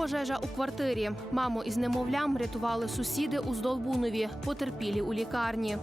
Пожежа у квартирі. Маму із немовлям рятували сусіди у Здолбунові, потерпілі у лікарні.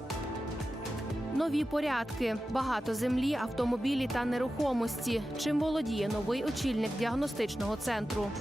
Нові порядки, багато землі, автомобілі та нерухомості. Чим володіє новий очільник діагностичного центру?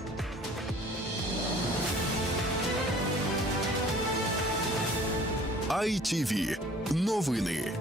ITV. Новини.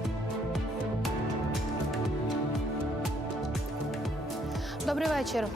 Добрий вечір.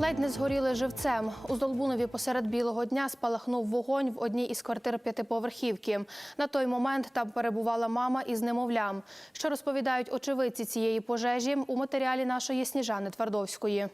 Ледь не згоріли живцем. У Здолбунові посеред білого дня спалахнув вогонь в одній із квартир п'ятиповерхівки. На той момент там перебувала мама із немовлям. Що розповідають очевидці цієї пожежі у матеріалі нашої Сніжани Твардовської.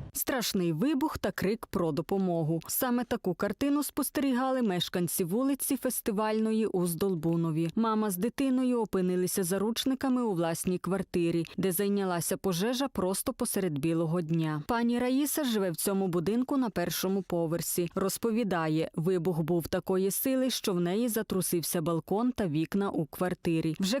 Страшний вибух та крик про допомогу. Саме таку картину спостерігали мешканці вулиці фестивальної у Здолбунові. Мама з дитиною опинилися заручниками у власній квартирі, де зайнялася пожежа просто посеред білого дня. Пані Раїса живе в цьому будинку на першому поверсі. Розповідає, вибух був такої сили, що в неї затрусився балкон та вікна у квартирі. Вже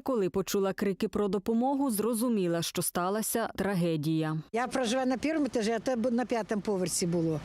коли почула крики про допомогу, зрозуміла, що сталася трагедія. Я проживаю на першому етажі, а те на п'ятому поверсі було.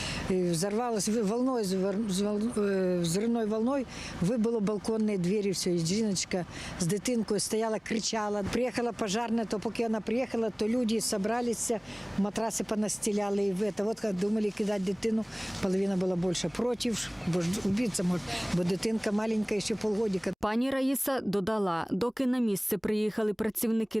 Ви- волною, вол- е, взривною волною, вибило балконні двері, все. І жіночка з дитинкою стояла, кричала. Приїхала пожарна, то поки вона приїхала, то люди зібралися, матраси понастеляли. І это. Вот думали кидати дитину, половина була більше проти, бо ж убитися може, бо дитинка маленька, ще полгодика. Пані Раїса додала, доки на місце приїхали працівники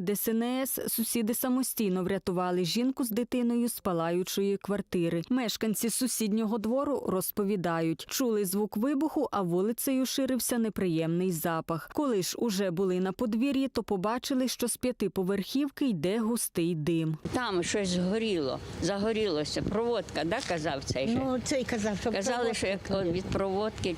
ДСНС, сусіди самостійно врятували жінку з дитиною з палаючої квартири. Мешканці сусіднього двору розповідають, чули звук вибуху, а вулицею ширився неприємний запах. Коли ж уже були на подвір'ї, то побачили, що з п'ятиповерхівки йде густий дим. Там щось згоріло, загорілося. Проводка, да, казав цей? Ну, цей казав, що Казали, що як від проводки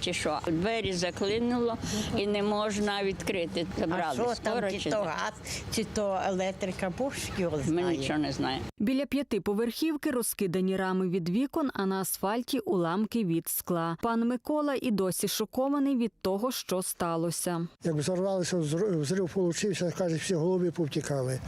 чи що. Двері заклинуло і не можна відкрити. а що там, чи чи то газ, чи то електрика, бог його Ми знає. нічого не знаємо. Біля п'ятиповерхівки розкидані рами від вікон, а на асфальті уламки від скла. Пан Микола і досі шокований від того, що сталося. Як взорвалося, взр- взрив получився, каже, всі голови повтікали.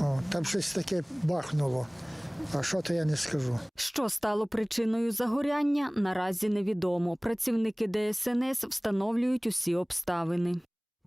О, там щось таке бахнуло. А що то я не скажу. Що стало причиною загоряння, наразі невідомо. Працівники ДСНС встановлюють усі обставини.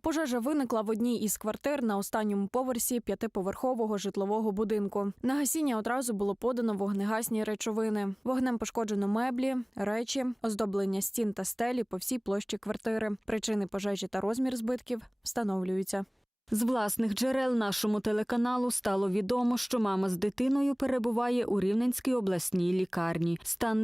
Пожежа виникла в одній із квартир на останньому поверсі п'ятиповерхового житлового будинку. На гасіння одразу було подано вогнегасні речовини. Вогнем пошкоджено меблі, речі, оздоблення стін та стелі по всій площі квартири. Причини пожежі та розмір збитків встановлюються. З власних джерел нашому телеканалу стало відомо, що мама з дитиною перебуває у Рівненській обласній лікарні. Стан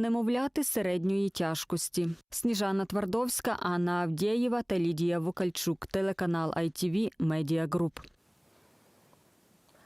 немовляти середньої тяжкості. Сніжана Твардовська, Анна Авдєєва та Лідія Вокальчук. Телеканал ITV Media Group.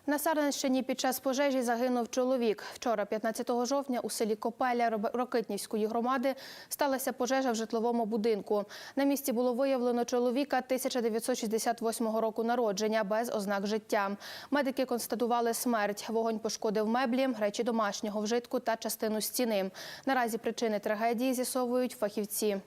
На Сарненщині під час пожежі загинув чоловік. Вчора, 15 жовтня, у селі Копеля Рокитнівської громади сталася пожежа в житловому будинку. На місці було виявлено чоловіка 1968 року народження без ознак життя. Медики констатували смерть. Вогонь пошкодив меблі, речі домашнього вжитку та частину стіни. Наразі причини трагедії з'ясовують фахівці.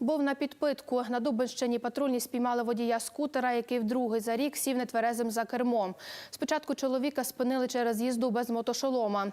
Був на підпитку. На Дубинщині патрульні спіймали водія скутера, який вдруге за рік сів нетверезим за кермом. Спочатку чоловіка спинили через їзду без мотошолома.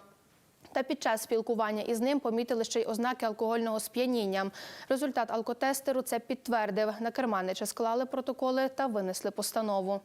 Та під час спілкування із ним помітили ще й ознаки алкогольного сп'яніння. Результат алкотестеру це підтвердив. На керманича склали протоколи та винесли постанову.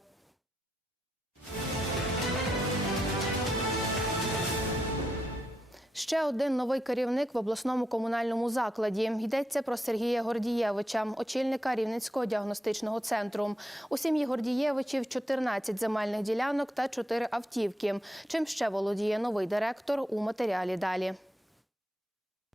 Ще один новий керівник в обласному комунальному закладі. Йдеться про Сергія Гордієвича, очільника Рівненського діагностичного центру. У сім'ї Гордієвичів 14 земельних ділянок та 4 автівки. Чим ще володіє новий директор у матеріалі далі.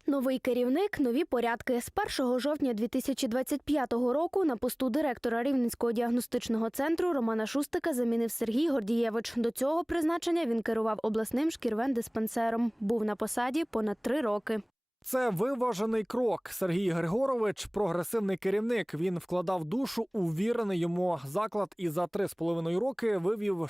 Новий керівник, нові порядки. З 1 жовтня 2025 року на посту директора Рівненського діагностичного центру Романа Шустика замінив Сергій Гордієвич. До цього призначення він керував обласним шкірвен диспансером. Був на посаді понад три роки. Це виважений крок. Сергій Григорович прогресивний керівник. Він вкладав душу у вірений йому заклад і за три з половиною роки вивів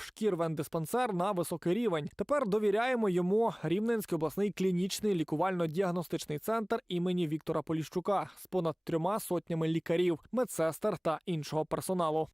шкірвендиспансер на високий рівень. Тепер довіряємо йому Рівненський обласний клінічний лікувально-діагностичний центр імені Віктора Поліщука з понад трьома сотнями лікарів, медсестер та іншого персоналу.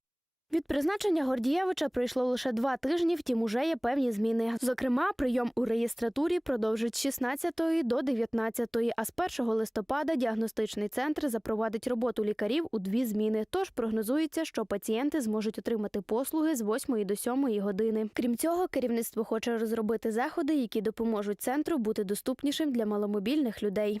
Від призначення Гордієвича пройшло лише два тижні, втім уже є певні зміни. Зокрема, прийом у реєстратурі продовжить з 16 до 19, а з 1 листопада діагностичний центр запровадить роботу лікарів у дві зміни. Тож прогнозується, що пацієнти зможуть отримати послуги з 8 до 7 години. Крім цього, керівництво хоче розробити заходи, які допоможуть центру бути доступнішим для маломобільних людей.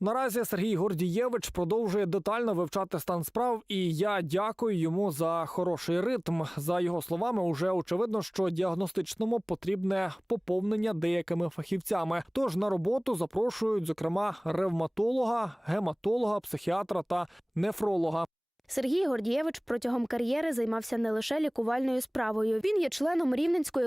Наразі Сергій Гордієвич продовжує детально вивчати стан справ, і я дякую йому за хороший ритм. За його словами, уже очевидно, що діагностичному потрібне поповнення деякими фахівцями. Тож на роботу запрошують, зокрема, ревматолога, гематолога, психіатра та нефролога. Сергій Гордієвич протягом кар'єри займався не лише лікувальною справою. Він є членом Рівненської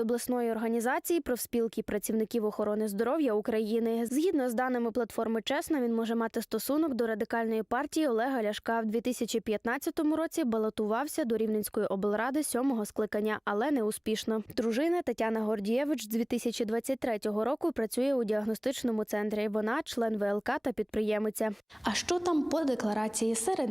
обласної організації профспілки працівників охорони здоров'я України. Згідно з даними платформи Чесно, він може мати стосунок до радикальної партії Олега Ляшка. В 2015 році балотувався до Рівненської облради сьомого скликання, але не успішно. Дружина Тетяна Гордієвич з 2023 року працює у діагностичному центрі. Вона член ВЛК та підприємиця. А що там по декларації серед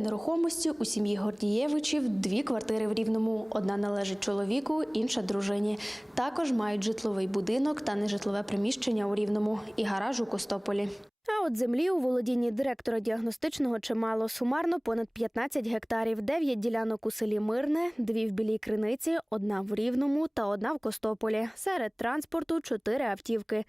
нерухомості у сім'ї Гордієвичів дві квартири в Рівному. Одна належить чоловіку, інша дружині. Також мають житловий будинок та нежитлове приміщення у Рівному і гараж у Костополі. А от землі у володінні директора діагностичного чимало сумарно понад 15 гектарів, 9 ділянок у селі Мирне, дві в Білій Криниці, одна в Рівному та одна в Костополі. Серед транспорту чотири автівки.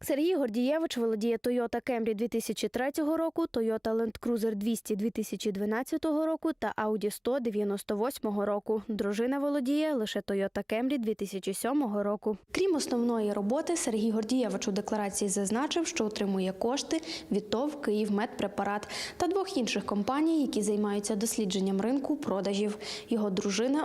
Сергій Гордієвич володіє Toyota Camry 2003 року, Toyota Land Cruiser 200 2012 року та Audi 100 98 року. Дружина володіє лише Toyota Camry 2007 року. Крім основної роботи, Сергій Гордієвич у декларації зазначив, що отримує кошти від ТОВ «Київмедпрепарат» та двох інших компаній, які займаються дослідженням ринку продажів. Його дружина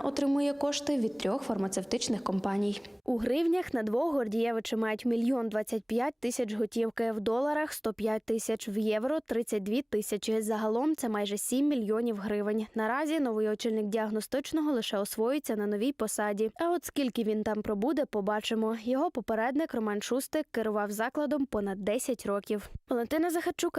отримує кошти від трьох фармацевтичних компаній. У гривнях на двох Гордієвичі мають мільйон 25 тисяч готівки, в доларах 105 тисяч, в євро 32 тисячі. Загалом це майже 7 мільйонів гривень. Наразі новий очільник діагностичного лише освоїться на новій посаді. А от скільки він там пробуде, побачимо. Його попередник Роман Шустик керував закладом понад 10 років. Валентина Захарчук,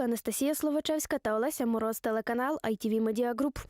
Анастасія Словачевська та Олеся Мороз, телеканал ITV Media Group.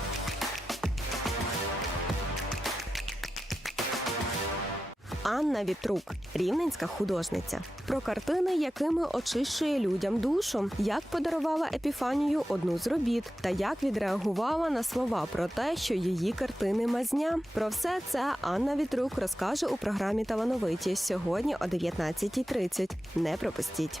Анна Вітрук, рівненська художниця. Про картини, якими очищує людям душу, як подарувала Епіфанію одну з робіт, та як відреагувала на слова про те, що її картини мазня. Про все це Анна Вітрук розкаже у програмі Талановиті сьогодні о 19.30. Не пропустіть.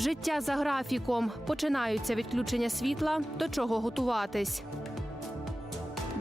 Життя за графіком. Починаються відключення світла. До чого готуватись?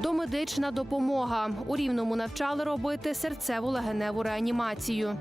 Домедична допомога. У Рівному навчали робити серцево-легеневу реанімацію.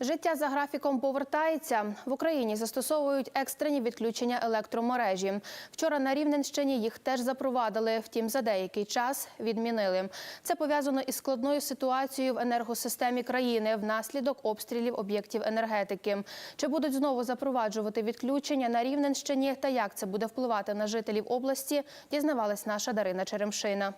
Життя за графіком повертається. В Україні застосовують екстрені відключення електромережі. Вчора на Рівненщині їх теж запровадили, втім за деякий час відмінили. Це пов'язано із складною ситуацією в енергосистемі країни внаслідок обстрілів об'єктів енергетики. Чи будуть знову запроваджувати відключення на Рівненщині та як це буде впливати на жителів області, дізнавалась наша Дарина Черемшина.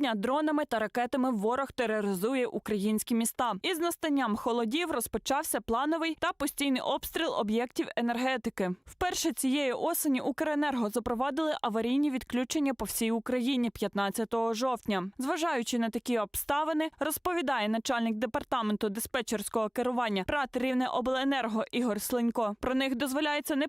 Щодня дронами та ракетами ворог тероризує українські міста. Із настанням холодів розпочався плановий та постійний обстріл об'єктів енергетики. Вперше цієї осені Укренерго запровадили аварійні відключення по всій Україні 15 жовтня. Зважаючи на такі обставини, розповідає начальник департаменту диспетчерського керування ПРАТ Рівне Обленерго Ігор Слинько. Про них дозволяється не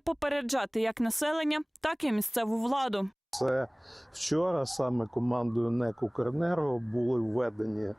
попереджати як населення, так і місцеву владу. Це вчора саме командою НЕК «Укренерго» були введені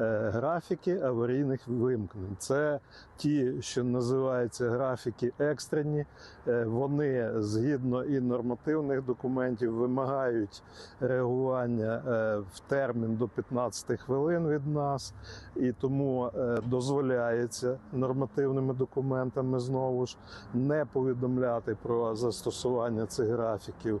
графіки аварійних вимкнень. Це ті, що називаються графіки екстрені. Е, Вони згідно і нормативних документів вимагають реагування е, в термін до 15 хвилин від нас, і тому е, дозволяється нормативними документами знову ж не повідомляти про застосування цих графіків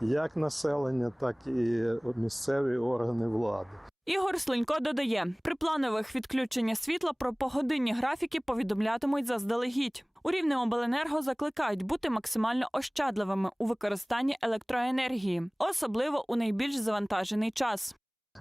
як населення, так і місцеві органи влади. Ігор Слинько додає, при планових відключення світла про погодинні графіки повідомлятимуть заздалегідь. У Рівнеобленерго закликають бути максимально ощадливими у використанні електроенергії, особливо у найбільш завантажений час.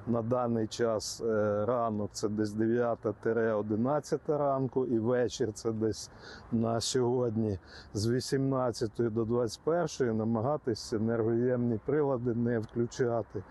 На даний час е, ранок це десь 9-11 ранку, і вечір це десь на сьогодні з 18 до 21 намагатися енергоємні прилади не включати.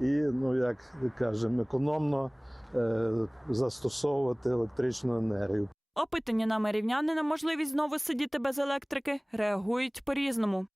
І, ну як кажемо, економно е, застосовувати електричну енергію. Опитані нами рівняни на можливість знову сидіти без електрики реагують по-різному.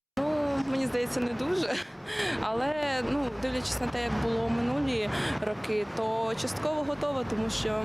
Мені здається, не дуже. Але ну, дивлячись на те, як було минулі роки, то частково готова, тому що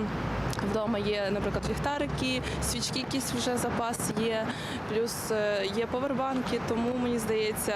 вдома є, наприклад, ліхтарики, свічки, якісь вже запас є, плюс е, є повербанки. Тому мені здається,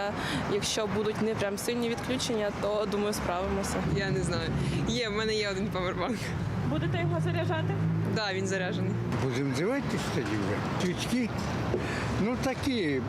якщо будуть не прям сильні відключення, то думаю, справимося. Я не знаю. Є, в мене є один павербанк. Будете його заряджати? Так, да, він заряджений. Будемо дивитися вже. Свічки, ну такі, е,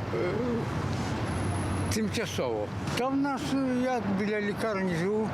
тимчасово. Та в нас, е, я біля лікарні живу,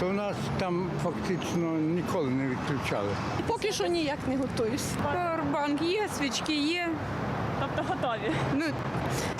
то в нас там фактично ніколи не відключали. Поки що ніяк не готуюсь. Павербанк є, свічки є. Тобто готові. Ну,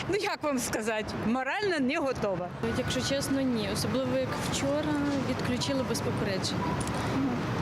ну як вам сказати, морально не готова. Якщо чесно, ні. Особливо як вчора відключили без попередження.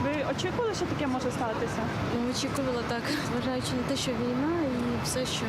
Ви очікували, що таке може статися? Ну, очікувала так, зважаючи на те, що війна і все, що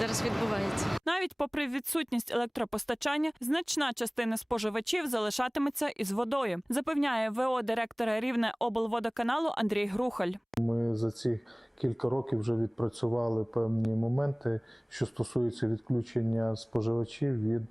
зараз відбувається. Навіть попри відсутність електропостачання, значна частина споживачів залишатиметься із водою, запевняє ВО директора Рівне облводоканалу Андрій Грухаль. Ми за ці кілька років вже відпрацювали певні моменти, що стосуються відключення споживачів від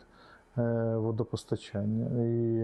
е, водопостачання. І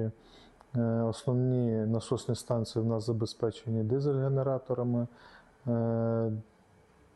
е, основні насосні станції в нас забезпечені дизель-генераторами.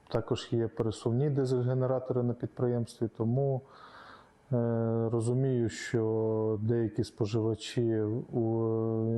Е, Також є пересувні дизель-генератори на підприємстві, тому е, розумію, що деякі споживачі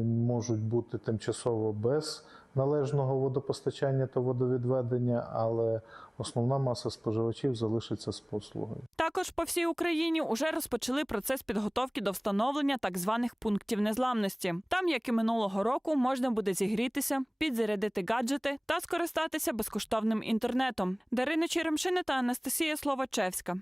можуть бути тимчасово без належного водопостачання та водовідведення, але основна маса споживачів залишиться з послугою. Також по всій Україні уже розпочали процес підготовки до встановлення так званих пунктів незламності. Там, як і минулого року, можна буде зігрітися, підзарядити гаджети та скористатися безкоштовним інтернетом. Дарина Черемшина та Анастасія Словачевська,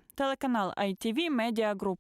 телеканал ITV Media Group.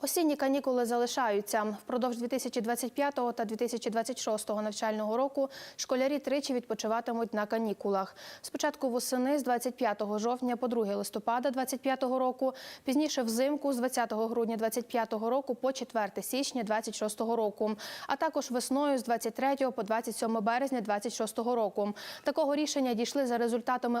Осінні канікули залишаються. Впродовж 2025 та 2026 навчального року школярі тричі відпочиватимуть на канікулах. Спочатку восени з 25 жовтня по 2 листопада 2025 року, пізніше взимку з 20 грудня 2025 року по 4 січня 2026 року, а також весною з 23 по 27 березня 2026 року. Такого рішення дійшли за результатами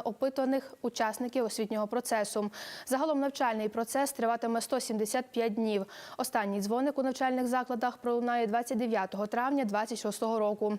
опитаних учасників освітнього процесу. Загалом навчальний процес триватиме 175 днів. Останній дзвоник у навчальних закладах пролунає 29 травня 2026 року.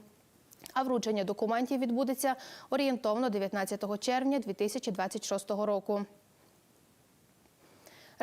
А вручення документів відбудеться орієнтовно 19 червня 2026 року.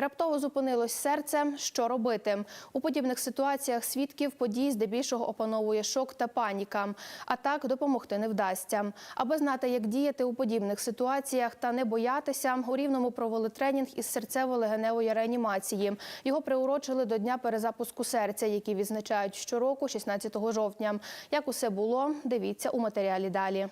Раптово зупинилось серце. Що робити? У подібних ситуаціях свідків подій здебільшого опановує шок та паніка. А так допомогти не вдасться. Аби знати, як діяти у подібних ситуаціях та не боятися, у рівному провели тренінг із серцево-легеневої реанімації. Його приурочили до дня перезапуску серця, який відзначають щороку, 16 жовтня. Як усе було, дивіться у матеріалі далі.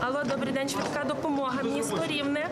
Алло, добрий день, швидка допомога. Місто Рівне.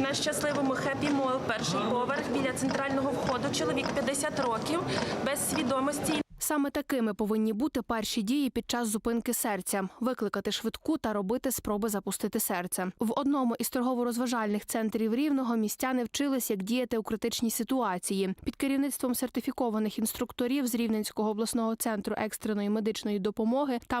На щасливому хеппі мол, перший поверх біля центрального входу. Чоловік 50 років без свідомості. Саме такими повинні бути перші дії під час зупинки серця: викликати швидку та робити спроби запустити серце. В одному із торгово-розважальних центрів рівного містяни вчились, як діяти у критичній ситуації. Під керівництвом сертифікованих інструкторів з Рівненського обласного центру екстреної медичної допомоги та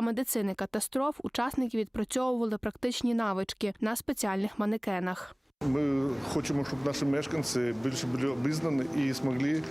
медицини катастроф учасники відпрацьовували практичні навички на спеціальних манекенах. Ми хочемо, щоб наші мешканці більше були обізнані і змогли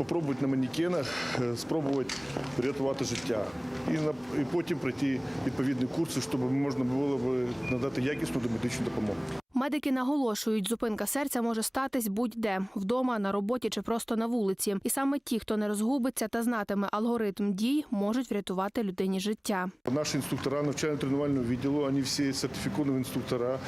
спробувати на манекенах, е, спробувати врятувати життя. І, і потім пройти відповідні курси, щоб можна було б надати якісну домедичну допомогу. Медики наголошують, зупинка серця може статись будь-де вдома, на роботі чи просто на вулиці. І саме ті, хто не розгубиться та знатиме алгоритм дій, можуть врятувати людині життя. Наші інструктора навчально-тренувального відділу, вони всі сертифіковані інструктора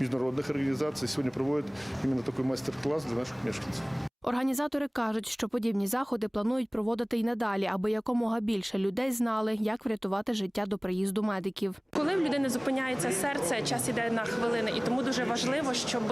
міжнародних організацій. Сьогодні проводять іменно такий майстер-клас для наших мешканців. Організатори кажуть, що подібні заходи планують проводити й надалі, аби якомога більше людей знали, як врятувати життя до приїзду медиків. Коли в людини зупиняється серце, час іде на хвилини, і тому дуже важливо, щоб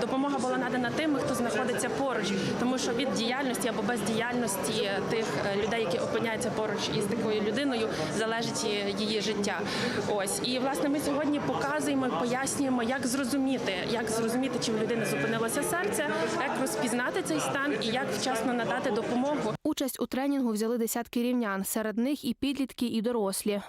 допомога була надана тим, хто знаходиться поруч, тому що від діяльності або бездіяльності тих е, людей, які опиняються поруч із такою людиною, залежить її життя. Ось і власне ми сьогодні показуємо, пояснюємо, як зрозуміти, як зрозуміти, чи в людини зупинилося серце, як розпізнати цей стан і як вчасно надати допомогу. Участь у тренінгу взяли десятки рівнян. Серед них і підлітки, і дорослі.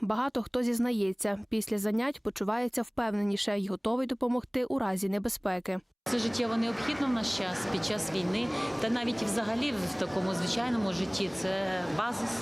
Багато хто зізнається, після занять почувається впевненіше і готовий допомогти у разі небезпеки. Це життєво необхідно в наш час під час війни, та навіть і взагалі в такому звичайному житті це базис.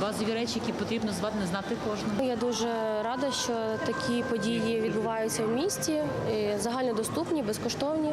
Базові речі, які потрібно звати знати кожному. Я дуже рада, що такі події відбуваються в місті, е, загальнодоступні, безкоштовні,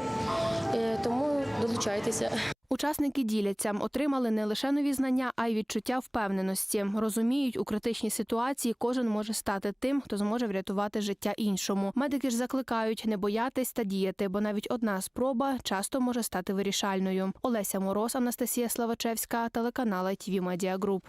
е, тому долучайтеся. Учасники діляться, отримали не лише нові знання, а й відчуття впевненості. Розуміють, у критичній ситуації кожен може стати тим, хто зможе врятувати життя іншому. Медики ж закликають не боятись та діяти, бо навіть одна спроба часто може стати вирішальною. Олеся Мороз, Анастасія Славачевська, телеканал ITV Media Group.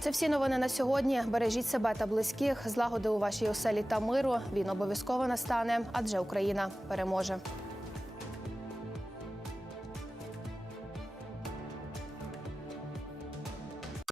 Це всі новини на сьогодні. Бережіть себе та близьких, злагоди у вашій оселі та миру. Він обов'язково настане, адже Україна переможе.